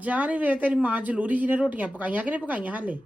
ਜਾ ਨਹੀਂ ਵੇ ਤੇਰੀ ਮਾਂ ਜਲੂਰੀ ਜੀ ਨੇ ਰੋਟੀਆਂ ਪਕਾਈਆਂ ਕਿ ਨਹੀਂ ਪਕਾਈਆਂ ਹਾਲੇ?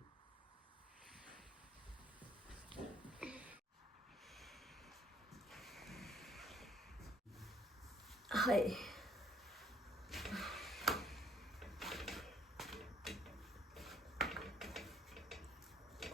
ਹਾਏ।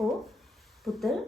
ਉਹ ਪੁੱਤਰ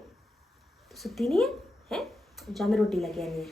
ਸੁੱਤੀ ਨਹੀਂ ਹੈ? ਹੈ? ਜਾ ਮੈਂ ਰੋਟੀ ਲੈ ਕੇ ਆਨੀ ਹੈ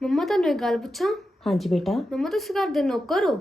ਮੰਮਾ ਤੁਹਾਨੂੰ ਇੱਕ ਗੱਲ ਪੁੱਛਾਂ? ਹਾਂਜੀ ਬੇਟਾ। ਮੰਮਾ ਤੁਸੀਂ ਘਰ ਦੇ ਨੌਕਰ ਹੋ?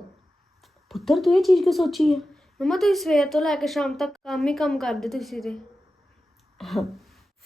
ਪੁੱਤਰ ਤੂੰ ਇਹ ਚੀਜ਼ ਕਿਉਂ ਸੋਚੀ ਹੈ ਮੰਮਾ ਤੁਸੀਂ ਸਵੇਰ ਤੋਂ ਲੈ ਕੇ ਸ਼ਾਮ ਤੱਕ ਕੰਮ ਹੀ ਕੰਮ ਕਰਦੇ ਤੁਸੀਂ ਤੇ।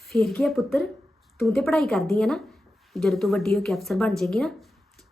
ਫੇਰ ਕੀ ਹੈ ਪੁੱਤਰ? ਤੂੰ ਤੇ ਪੜ੍ਹਾਈ ਕਰਦੀ ਹੈ ਨਾ। ਜਦੋਂ ਤੂੰ ਵੱਡੀ ਹੋ ਕੇ ਅਫਸਰ ਬਣ ਜਾਏਗੀ ਨਾ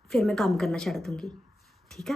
ਫਿਰ ਮੈਂ ਕੰਮ ਕਰਨਾ ਛੱਡ ਦੂੰਗੀ। ਠੀਕ ਆ?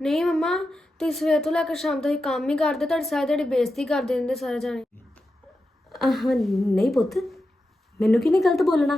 ਨਹੀਂ ਮੰਮਾ ਤੁਸੀਂ ਸਵੇਰ ਤੋਂ ਲੈ ਕੇ ਸ਼ਾਮ ਤੱਕ ਕੰਮ ਹੀ ਕਰਦੇ ਤੁਹਾਡੀ ਸਾਰੇ ਤੁਹਾਡੀ ਬੇਇੱਜ਼ਤੀ ਕਰ ਦਿੰਦੇ ਸਾਰੇ ਜਾਣੇ। ਆਹ ਨਹੀਂ ਪੁੱਤ। ਮੈਨੂੰ ਕਿਹਨੇ ਗਲਤ ਬੋਲਣਾ?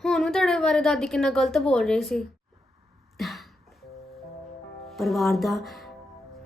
ਹੁਣ ਵੀ ਤੁਹਾਡੇ ਬਾਰੇ ਦਾਦੀ ਕਿੰਨਾ ਗਲਤ ਬੋਲ ਰਹੀ ਸੀ। ਪਰਿਵਾਰ ਦਾ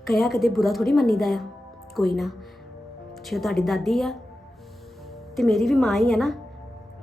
ਕਹਿਆ ਕਦੇ ਬੁਰਾ ਥੋੜੀ ਮੰਨੀਦਾ ਆ। ਕੋਈ ਨਾ ਜੇ ਤੁਹਾਡੀ ਦਾਦੀ ਆ ਤੇ ਮੇਰੀ ਵੀ ਮਾਂ ਹੀ ਆ ਨਾ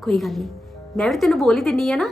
ਕੋਈ ਗੱਲ ਨਹੀਂ। ਮੈਂ ਵੀ ਤੈਨੂੰ ਬੋਲ ਹੀ ਦਿੰਨੀ ਆ ਨਾ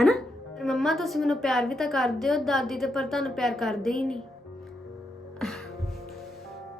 ਹਨਾ? ਪਰ ਮੰਮਾ ਤੁਸੀਂ ਮੈਨੂੰ ਪਿਆਰ ਵੀ ਤਾਂ ਕਰਦੇ ਹੋ ਦਾਦੀ ਤੇ ਪਰ ਤੁਹਾਨੂੰ ਪਿਆਰ ਕਰਦੇ ਹੀ ਨਹੀਂ।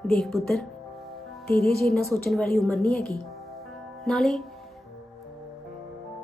ਦੇਖ ਪੁੱਤਰ ਤੇਰੀ ਅਜੇ ਇੰਨਾ ਸੋਚਣ ਵਾਲੀ ਉਮਰ ਨਹੀਂ ਹੈਗੀ। ਨਾਲੇ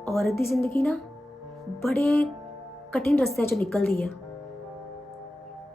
ਔਰਤ ਦੀ ਜ਼ਿੰਦਗੀ ਨਾ ਬੜੇ ਕਠਿਨ ਰਸਤਿਆਂ ਚੋਂ ਨਿਕਲਦੀ ਆ।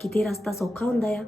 ਕਿਤੇ ਰਸਤਾ ਸੌਖਾ ਹੁੰਦਾ ਆ,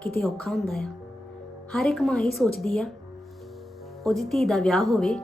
ਕਿਤੇ ਔਖਾ ਹੁੰਦਾ ਆ। ਹਰ ਇੱਕ ਮਾਂ ਇਹ ਸੋਚਦੀ ਆ, ਉਹਦੀ ਧੀ ਦਾ ਵਿਆਹ ਹੋਵੇ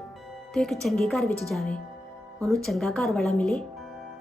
ਤੇ ਇੱਕ ਚੰਗੇ ਘਰ ਵਿੱਚ ਜਾਵੇ, ਉਹਨੂੰ ਚੰਗਾ ਘਰ ਵਾਲਾ ਮਿਲੇ,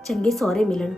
ਚੰਗੇ ਸਹੁਰੇ ਮਿਲਣ।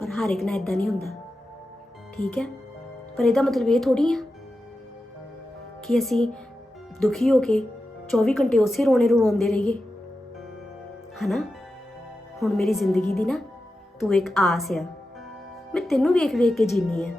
ਪਰ ਹਰ ਇੱਕ ਨਾਲ ਇਦਾਂ ਨਹੀਂ ਹੁੰਦਾ। ਠੀਕ ਹੈ? ਪਰ ਇਹਦਾ ਮਤਲਬ ਇਹ ਥੋੜੀ ਆ ਕਿ ਅਸੀਂ ਦੁਖੀ ਹੋ ਕੇ 24 ਘੰਟੇ ਉਸੇ ਰੋਣੇ ਨੂੰ ਰੋਂਦੇ ਰਹੀਏ। ਹਨਾ? ਹੁਣ ਮੇਰੀ ਜ਼ਿੰਦਗੀ ਦੀ ਨਾ ਤੂੰ ਇੱਕ ਆਸ ਆ। ਮੈਂ ਤੈਨੂੰ ਵੇਖ ਵੇਖ ਕੇ ਜੀਨੀ ਆ।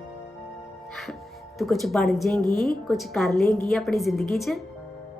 ਤੂੰ ਕੁਝ ਬਣ ਜਾਏਂਗੀ ਕੁਝ ਕਰ ਲੇਂਗੀ ਆਪਣੀ ਜ਼ਿੰਦਗੀ 'ਚ,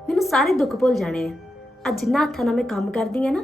ਮੈਨੂੰ ਸਾਰੇ ਦੁੱਖ ਭੁੱਲ ਜਾਣੇ ਆ। ਅੱਜ ਜਿੰਨਾ ਹੱਥਾਂ ਨਾਲ ਮੈਂ ਕੰਮ ਕਰਦੀ ਆ ਨਾ,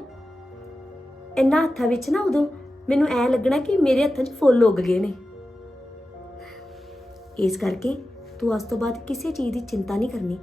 ਇੰਨਾ ਹੱਥਾਂ ਵਿੱਚ ਨਾ ਉਦੋਂ ਮੈਨੂੰ ਐ ਲੱਗਣਾ ਕਿ ਮੇਰੇ ਹੱਥਾਂ 'ਚ ਫੁੱਲ ਉੱਗ ਗਏ ਨੇ। ਇਸ ਕਰਕੇ ਤੂੰ ਅੱਜ ਤੋਂ ਬਾਅਦ ਕਿਸੇ ਚੀਜ਼ ਦੀ ਚਿੰਤਾ ਨਹੀਂ ਕਰਨੀ,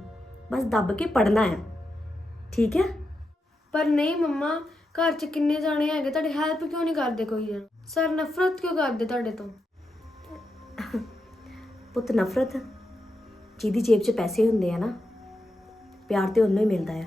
ਬਸ ਦੱਬ ਕੇ ਪੜਨਾ ਆ। ਠੀਕ ਹੈ ਪਰ ਨਹੀਂ ਮੰਮਾ ਘਰ 'ਚ ਕਿੰਨੇ ਜਾਣੇ ਹੈਗੇ, ਤੁਹਾਡੀ ਹੈਲਪ ਕਿਉਂ ਨਹੀਂ ਕਰਦੇ ਕੋਈ ਜਣ ਸਰ, ਨਫ਼ਰਤ ਕਿਉਂ ਕਰਦੇ ਤੁਹਾਡੇ ਤੋਂ? ਪੁੱਤ, ਨਫ਼ਰਤ? ਜਿਹਦੀ ਜੇਬ 'ਚ ਪੈਸੇ ਹੁੰਦੇ ਆ ਨਾ, ਪਿਆਰ ਤੇ ਉਹਨੂੰ ਹੀ ਮਿਲਦਾ ਆ।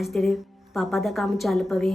ਅੱਜ ਤੇਰੇ ਪਾਪਾ ਦਾ ਕੰਮ ਚੱਲ ਪਵੇ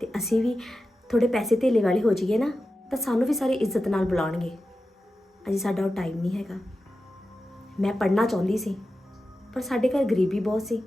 ਤੇ ਅਸੀਂ ਵੀ ਥੋੜੇ ਪੈਸੇ ਧੇਲੇ ਵਾਲੇ ਹੋ ਜਾਈਏ ਨਾ, ਤਾਂ ਸਾਨੂੰ ਵੀ ਸਾਰੇ ਇੱਜ਼ਤ ਨਾਲ ਬੁਲਾਉਣਗੇ। ਅਜੇ ਸਾਡਾ ਉਹ ਟਾਈਮ ਨਹੀਂ ਹੈਗਾ। ਮੈਂ ਪੜ੍ਹਨਾ ਚਾਹੁੰਦੀ ਸੀ, ਪਰ ਸਾਡੇ ਘਰ ਗਰੀਬੀ ਬਹੁਤ ਸੀ।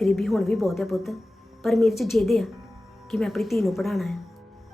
ਗਰੀਬੀ ਹੁਣ ਵੀ ਬਹੁਤ ਹੈ ਪੁੱਤ, ਪਰ ਮੇਰੇ 'ਚ ਜਿੱਦ ਆ ਕਿ ਮੈਂ ਆਪਣੀ ਧੀ ਨੂੰ ਪੜ੍ਹਾਉਣਾ ਆ।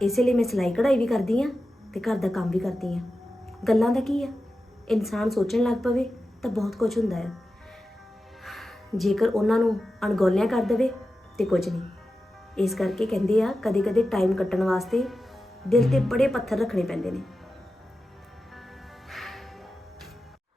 ਇਸੇ ਲਈ ਮੈਂ ਸਿਲਾਈ ਕਢਾਈ ਵੀ ਕਰਦੀ ਆ ਤੇ ਘਰ ਦਾ ਕੰਮ ਵੀ ਕਰਦੀ ਆ। ਗੱਲਾਂ ਦਾ ਕੀ ਆ? ਇਨਸਾਨ ਸੋਚਣ ਲੱਗ ਪਵੇ ਤਾਂ ਬਹੁਤ ਕੁਝ ਹੁੰਦਾ ਆ। ਜੇਕਰ ਉਹਨਾਂ ਨੂੰ ਅਣਗੌਲਿਆਂ ਕਰ ਦੇਵੇ ਤੇ ਕੁਝ ਨਹੀਂ। ਇਸ ਕਰਕੇ ਕਹਿੰਦੇ ਆ ਕਦੇ ਕਦੇ ਟਾਈਮ ਕੱਟਣ ਵਾਸਤੇ ਦਿਲ ਤੇ ਬੜੇ ਪੱਥਰ ਰੱਖਣੇ ਪੈਂਦੇ ਨੇ।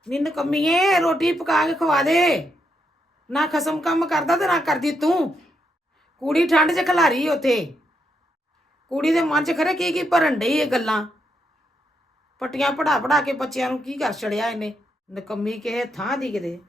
ਨਿੰਨ ਕੰਮੀਏ ਰੋਟੀ ਪਕਾ ਕੇ ਖਵਾ ਦੇ। ਨਾ ਖਸਮ ਕੰਮ ਕਰਦਾ ਤੇ ਨਾ ਕਰਦੀ ਤੂੰ। ਕੁੜੀ ਠੰਡ 'ਚ ਖਲਾਰੀ ਉਥੇ। ਕੁੜੀ ਦੇ ਮਨ 'ਚ ਖਰੇ ਕੀ ਕੀ ਭਰਨ ਡਈ ਇਹ ਗੱਲਾਂ। ਪੱਟੀਆਂ ਪੜਾ ਪੜਾ ਕੇ ਬੱਚਿਆਂ ਨੂੰ ਕੀ ਕਰ ਛੜਿਆ ਇਹਨੇ। ਨਕੰਮੀ ਕਿਸੇ ਥਾਂ ਦੀ ਕਿਤੇ।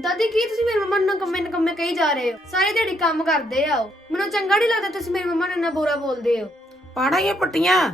ਦਾਦੀ ਕੀ ਤੁਸੀਂ ਮੇਰੀ ਮੰਮਾ ਨੂੰ ਕੰਮੇ ਨਕੰਮੇ ਕਹੀ ਜਾ ਰਹੇ ਹੋ? ਸਾਰੇ ਦਿਹਾੜੀ ਕੰਮ ਕਰਦੇ ਆ ਉਹ। ਮੈਨੂੰ ਚੰਗਾ ਨਹੀਂ ਲੱਗਦਾ ਤੁਸੀਂ ਮੇਰੀ ਮੰਮਾ ਨੂੰ ਇੰਨਾ ਬੁਰਾ ਬੋਲਦੇ ਹੋ। ਪਾੜਾ ਇਹ ਪੱਟੀਆਂ।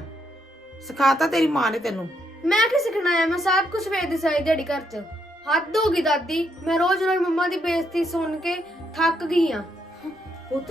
ਸਿਖਾਤਾ ਤੇਰੀ ਮਾਂ ਨੇ ਤੈਨੂੰ। ਮੈਂ ਕੀ ਸਿੱਖਣਾ ਹੈ ਮੈਂ ਸਭ ਕੁਝ ਵੇਚਦੀ ਸਾਰੀ ਦਿਹਾੜੀ ਘਰ 'ਚ। ਹੱਦ ਹੋ ਗਈ ਦਾਦੀ। ਮੈਂ ਰੋਜ਼ ਰੋਜ਼ ਮੰਮਾ ਦੀ ਬੇਇੱਜ਼ਤੀ ਸੁਣ ਕੇ ਥੱਕ ਗਈ ਆ। ਪੁੱਤ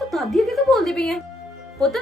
ਤੂੰ ਦਾਦੀ ਅੱਗੇ ਕਿਉਂ ਬੋਲਦੀ ਪਈ ਐ ਪੁੱਤ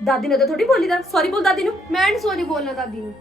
ਦਾਦੀ ਨੇ ਤਾਂ ਥੋੜੀ ਬੋਲੀ ਦਾ। ਸੌਰੀ ਬੋਲ ਦਾਦੀ ਨੂੰ। ਮੈਂ ਨਹੀਂ ਸੋਰੀ ਬੋਲਣਾ ਦਾਦੀ ਨੂੰ।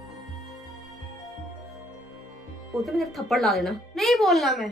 ਪੁੱਤ ਮੈਂ ਤੇਰੇ ਥੱਪੜ ਲਾ ਦੇਣਾ। ਨਹੀਂ ਬੋਲਣਾ ਮੈਂ।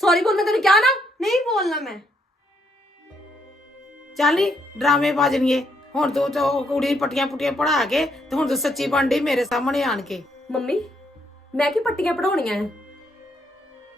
ਸੌਰੀ ਬੋਲ ਮੈਂ ਤੈਨੂੰ ਕਿਹਾ ਨਾ? ਨਹੀਂ ਬੋਲਣਾ ਮੈਂ। ਚੱਲ ਡਰਾਮੇ ਬਾਜਣੀਏ ਹੁਣ ਤੂੰ ਤੇ ਉਹ ਕੁੜੀ ਪੱਟੀਆਂ ਪੁੱਟੀਆਂ ਪੜਾ ਕੇ ਤੇ ਹੁਣ ਤੂੰ ਸੱਚੀ ਬਣ ਡਈ ਮੇਰੇ ਸਾਹਮਣੇ ਆਣ ਕੇ। ਮੰਮੀ ਮੈਂ ਕੀ ਪੱਟੀਆਂ ਪੜਾਉਣੀਆਂ ਐ?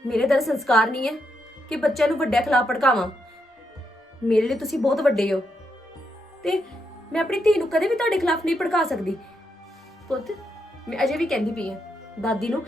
ਮੇਰੇ ਦਰ ਸੰਸਕਾਰ ਨਹੀਂ ਹੈ ਕਿ ਬੱਚਿਆਂ ਨੂੰ ਵੱਡਿਆਂ ਖਿਲਾਫ ਭੜਕਾਵਾਂ। ਮੇਰੇ ਲਈ ਤੁਸੀਂ ਬਹੁਤ ਵੱਡੇ ਹੋ। ਤੇ ਮੈਂ ਆਪਣੀ ਧੀ ਨੂੰ ਕਦੇ ਵੀ ਤੁਹਾਡੇ ਖਿਲਾਫ ਨਹੀਂ ਭੜਕਾ ਸਕਦੀ। ਪੁੱਤ ਮੈਂ ਅਜੇ ਵੀ ਕਹਿੰਦੀ ਪਈ ਆ ਦਾਦੀ ਨੂੰ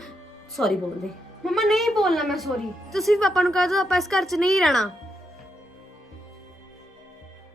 ਸੌਰੀ ਬੋਲ ਦੇ। ਮੰਮਾ ਨਹੀਂ ਬੋਲਣਾ ਮੈਂ ਸੋਰੀ ਤੁਸੀਂ ਵੀ ਪਾਪਾ ਨੂੰ ਕਹਿ ਦਿਓ ਆਪਾਂ ਇਸ ਘਰ 'ਚ ਨਹੀਂ ਰਹਿਣਾ।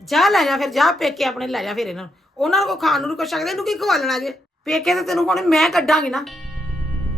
ਜਾ ਲੈ ਜਾ ਫਿਰ ਜਾ ਪੇਕੇ ਆਪਣੇ ਲੈ ਜਾ ਫਿਰ ਇਹਨਾਂ ਨੂੰ। ਉਹਨਾਂ ਨੂੰ ਕੋ ਖਾਣ ਨੂੰ ਨੀ ਕੁਛ ਸਕਦੇ ਇਹਨੂੰ ਕੀ ਖਵਾਲਣਾ ਜੇ? ਪੇਕੇ ਤੇ ਤੈਨੂੰ ਹੁਣ ਮੈਂ ਕੱਢਾਂਗੀ ਨਾ।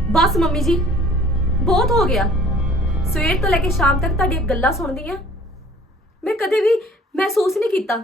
ਬਸ ਮੰਮੀ ਜੀ, ਬਹੁਤ ਹੋ ਗਿਆ। ਸਵੇਰ ਤੋਂ ਲੈ ਕੇ ਸ਼ਾਮ ਤੱਕ ਤੁਹਾਡੀਆਂ ਗੱਲਾਂ ਸੁਣਦੀ ਆ ਮੈਂ ਕਦੇ ਵੀ ਮਹਿਸੂਸ ਨਹੀਂ ਕੀਤਾ,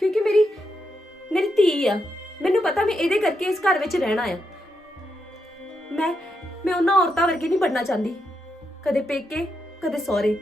ਕਿਉਂਕਿ ਮੇਰੀ ਮੇਰੀ ਧੀ ਆ। ਮੈਨੂੰ ਪਤਾ ਮੈਂ ਇਹਦੇ ਕਰਕੇ ਇਸ ਘਰ ਵਿੱਚ ਰਹਿਣਾ ਆ। ਮੈਂ ਮੈਂ ਉਹਨਾਂ ਔਰਤਾਂ ਵਰਗੀ ਨਹੀਂ ਬਣਨਾ ਚਾਹੁੰਦੀ। ਕਦੇ ਪੇਕੇ, ਕਦੇ ਸਹੁਰੇ।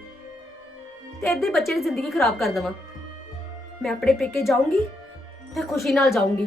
ਤੇ ਇਹਦੇ ਬੱਚੇ ਦੀ ਜ਼ਿੰਦਗੀ ਖਰਾਬ ਕਰ ਦਵਾਂ। ਮੈਂ ਆਪਣੇ ਪੇਕੇ ਜਾਊਂਗੀ ਤੇ ਖੁਸ਼ੀ ਨਾਲ ਜਾਊਂਗੀ।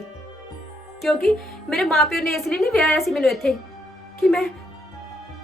ਕਿਉਂਕਿ ਮੇਰੇ ਮਾਪਿਓ ਨੇ ਇਸ ਲਈ ਨਹੀਂ ਵਿਆਹਿਆ ਸੀ ਮੈਨੂੰ ਇੱਥੇ। ਕਿ ਮੈਂ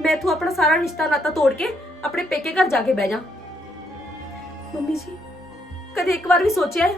ਮੈਂ ਇਥੋਂ ਆਪਣਾ ਸਾਰਾ ਰਿਸ਼ਤਾ ਨਾਤਾ ਤੋੜ ਕੇ ਆਪਣੇ ਪੇਕੇ ਘਰ ਜਾ ਕੇ ਬਹਿ ਜਾ। ਮੰਮੀ ਜੀ, ਕਦੇ ਇੱਕ ਵਾਰ ਵੀ ਸੋਚਿਆ ਹੈ?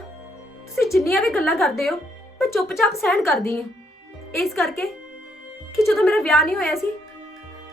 ਤੁਸੀਂ ਜਿੰਨੀਆਂ ਵੀ ਗੱਲਾਂ ਕਰਦੇ ਹੋ, ਮੈਂ ਚੁੱਪਚਾਪ ਸਹਿਣ ਕਰਦੀ ਹਾਂ। ਇਸ ਕਰਕੇ ਕਿ ਜਦੋਂ ਮੇਰਾ ਵਿਆਹ ਨਹੀਂ ਹੋਇਆ ਸੀ,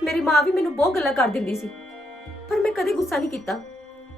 ਮੇਰੀ ਮਾਂ ਵੀ ਮੈਨੂੰ ਬਹੁਤ ਗੱਲਾਂ ਕਰ ਦਿੰਦੀ ਸੀ। ਪਰ ਮੈਂ ਕਦੇ ਗੁੱਸਾ ਨਹੀਂ ਕੀਤਾ,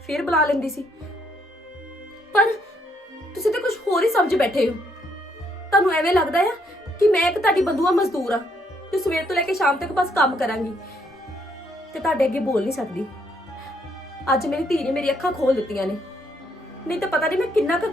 ਫਿਰ ਬੁਲਾ ਲੈਂਦੀ ਸੀ। ਪਰ ਤੁਸੀਂ ਤਾਂ ਕੁਝ ਹੋਰ ਹੀ ਸਮਝ ਬੈਠੇ ਹੋ। ਤੁਹਾਨੂੰ ਐਵੇਂ ਲੱਗਦਾ ਆ ਕਿ ਮੈਂ ਇੱਕ ਤੁਹਾਡੀ ਬੰਦੂਆ ਮਜ਼ਦੂਰ ਆ ਤੇ ਸਵੇਰ ਤੋਂ ਲੈ ਕੇ ਸ਼ਾਮ ਤੱਕ ਬਸ ਕੰਮ ਕਰਾਂਗੀ। ਤੇ ਤੁਹਾਡੇ ਅੱਗੇ ਬੋਲ ਨਹੀਂ ਸਕਦੀ। ਅੱਜ ਮੇਰੀ ਧੀ ਨੇ ਮੇਰੀ ਅੱਖਾਂ ਖੋਲ ਦਿੱਤੀਆਂ ਨੇ। ਨਹੀਂ ਤਾਂ ਪਤਾ ਨਹੀਂ ਮੈਂ ਕਿੰਨਾ ਕੁ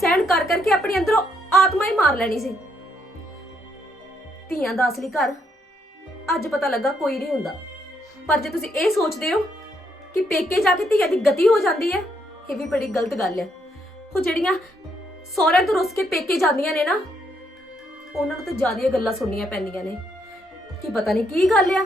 ਸਹਿਣ ਕਰ ਕਰਕੇ ਆਪਣੇ ਅੰਦਰੋਂ ਆਤਮਾ ਹੀ ਮਾਰ ਲੈਣੀ ਸੀ। ਧੀਆਂ ਦਾ ਅਸਲੀ ਘਰ ਅੱਜ ਪਤਾ ਲੱਗਾ ਕੋਈ ਨਹੀਂ ਹੁੰਦਾ। ਪਰ ਜੇ ਤੁਸੀਂ ਇਹ ਸੋਚਦੇ ਹੋ ਕਿ ਪੇਕੇ ਜਾ ਕੇ ਧੀਆਂ ਦੀ ਗਤੀ ਹੋ ਜਾਂਦੀ ਹੈ, ਇਹ ਵੀ ਬੜੀ ਗਲਤ ਗੱਲ ਹੈ। ਉਹ ਜਿਹੜੀਆਂ ਸਹੁਰਿਆਂ ਤੋਂ ਰੁੱਸ ਕੇ ਪੇਕੇ ਜਾਂਦੀਆਂ ਨੇ ਨਾ ਉਹਨਾਂ ਨੂੰ ਤਾਂ ਜ਼ਿਆਦੀਆਂ ਗੱਲਾਂ ਸੁਣਨੀਆਂ ਪੈਂਦੀਆਂ ਨੇ। ਕਿ ਪਤਾ ਨਹੀਂ ਕੀ ਗੱਲ ਆ,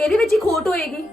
ਇਹਦੇ ਵਿੱਚ ਹੀ ਖੋਟ ਹੋਏਗੀ।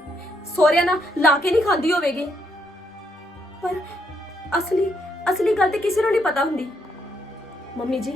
ਸਹੁਰਿਆਂ ਨਾਲ ਲਾ ਕੇ ਨਹੀਂ ਖਾਂਦੀ ਹੋਵੇਗੀ। ਪਰ ਅਸਲੀ ਅਸਲੀ ਗੱਲ ਤੇ ਕਿਸੇ ਨੂੰ ਨਹੀਂ ਪਤਾ ਹੁੰਦੀ। ਮੰਮੀ ਜੀ,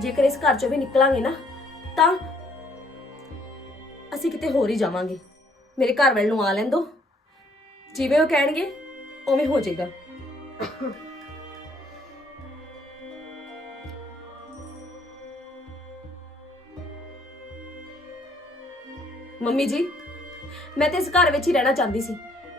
ਜੇਕਰ ਇਸ ਘਰ ਚੋਂ ਵੀ ਨਿਕਲਾਂਗੇ ਨਾ, ਤਾਂ ਅਸੀਂ ਕਿਤੇ ਹੋਰ ਹੀ ਜਾਵਾਂਗੇ। ਮੇਰੇ ਘਰ ਵਾਲੇ ਨੂੰ ਆ ਲੈਣ ਦੋ। ਜਿਵੇਂ ਉਹ ਕਹਿਣਗੇ, ਉਵੇਂ ਹੋ ਜਾਏਗਾ। ਮੰਮੀ ਜੀ ਮੈਂ ਤੇ ਇਸ ਘਰ ਵਿੱਚ ਹੀ ਰਹਿਣਾ ਚਾਹੁੰਦੀ ਸੀ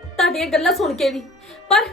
ਤੁਹਾਡੀਆਂ ਗੱਲਾਂ ਸੁਣ ਕੇ ਵੀ ਪਰ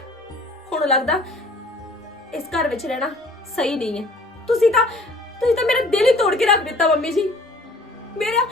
ਹੁਣ ਲੱਗਦਾ ਇਸ ਘਰ ਵਿੱਚ ਰਹਿਣਾ ਸਹੀ ਨਹੀਂ ਹੈ। ਤੁਸੀਂ ਤਾਂ ਤੁਸੀਂ ਤਾਂ ਮੇਰਾ ਦਿਲ ਹੀ ਤੋੜ ਕੇ ਰੱਖ ਦਿੱਤਾ ਮੰਮੀ ਜੀ। ਮੇਰਾ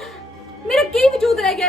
ਮੇਰਾ ਕੀ ਵਜੂਦ ਰਹਿ ਗਿਆ?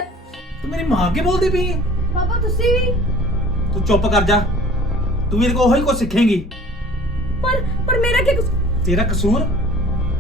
ਤੂੰ ਮੇਰੀ ਮਾਂ ਅੱਗੇ ਬੋਲਦੀ ਪਈ ਹੈ? ਪਾਪਾ ਤੁਸੀਂ ਵੀ? ਤੂੰ ਚੁੱਪ ਕਰ ਜਾ। ਤੂੰ ਮੇਰੇ ਕੋਲ ਉਹੀ ਕੁਝ ਸਿੱਖੇਂਗੀ। ਪਰ ਪਰ ਮੇਰਾ ਕੀ ਕਸੂਰ ਤੇਰਾ ਕਸੂਰ?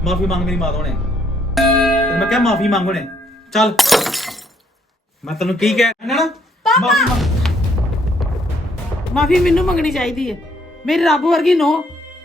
ਮਾਫੀ ਮੰਗ ਮੇਰੀ ਮਾਂ ਤੋਂ ਨੇ ਤੇ ਮੈਂ ਕਿਹਾ ਮਾਫੀ ਮੰਗ ਉਹਨੇ ਚੱਲ। ਮੈਂ ਤੈਨੂੰ ਕੀ ਕਹਿ ਰਿਹਾ ਨਾ? ਮਾਫੀ ਮੰਗ ਮਾਫੀ ਮੈਨੂੰ ਮੰਗਣੀ ਚਾਹੀਦੀ ਹੈ। ਮੇਰੀ ਰੱਬ ਵਰਗੀ ਨੋ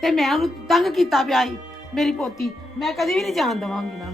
ਤੇ ਮੈਂ ਉਹਨੂੰ ਤੰਗ ਕੀਤਾ ਪਿਆ ਸੀ ਮੇਰੀ ਪੋਤੀ। ਮੈਂ ਕਦੀ ਵੀ ਨਹੀਂ ਜਾਣ ਦਵਾਂਗੀ ਨਾ।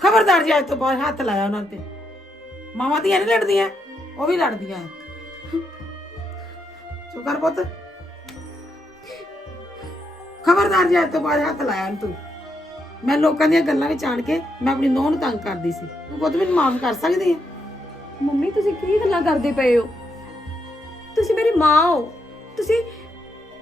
ਖਬਰਦਾਰ ਜੀ ਅੱਜ ਤੋਂ ਬਾਅਦ ਹੱਥ ਲਾਇਆ ਉਹਨਾਂ ਤੇ। ਮਾਵਾਂ ਦੀਆਂ ਨਹੀਂ ਲੜਦੀਆਂ ਉਹ ਵੀ ਲੜਦੀਆਂ ਚੁੱਪ ਕਰ ਪੁੱਤ। ਖਬਰਦਾਰ ਜੀ ਅੱਜ ਤੋਂ ਬਾਅਦ ਹੱਥ ਲਾਇਆ ਨੀ ਤੂੰ। ਮੈਂ ਲੋਕਾਂ ਦੀਆਂ ਗੱਲਾਂ ਵਿੱਚ ਆਣ ਕੇ ਮੈਂ ਆਪਣੀ ਨੂੰਹ ਨੂੰ ਤੰਗ ਕਰਦੀ ਸੀ। ਤੂੰ ਪੁੱਤ ਮੈਨੂੰ ਮਾਫ ਕਰ ਸਕਦੀ ਹੈ। ਮੰਮੀ ਤੁਸੀਂ ਕੀ ਗੱਲਾਂ ਕਰਦੇ ਪਏ ਹੋ? ਤੁਸੀਂ ਮੇਰੀ ਮਾਂ ਹੋ। ਤੁਸੀਂ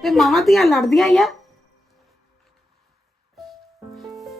ਤੇ ਮਾਵਾਂ ਧੀਆਂ ਲੜਦੀਆਂ ਹੀ ਆ।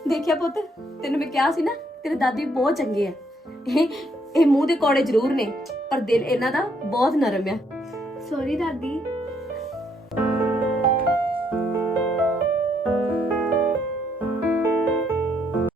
ਦੇਖਿਆ ਪੁੱਤ ਤੈਨੂੰ ਮੈਂ ਕਿਹਾ ਸੀ ਨਾ ਤੇਰੇ ਦਾਦੀ ਬਹੁਤ ਚੰਗੇ ਆ। ਇਹ ਇਹ ਮੂੰਹ ਦੇ ਕੋੜੇ ਜ਼ਰੂਰ ਨੇ ਪਰ ਦਿਲ ਇਹਨਾਂ ਦਾ ਬਹੁਤ ਨਰਮ ਆ। ਸੌਰੀ ਦਾਦੀ।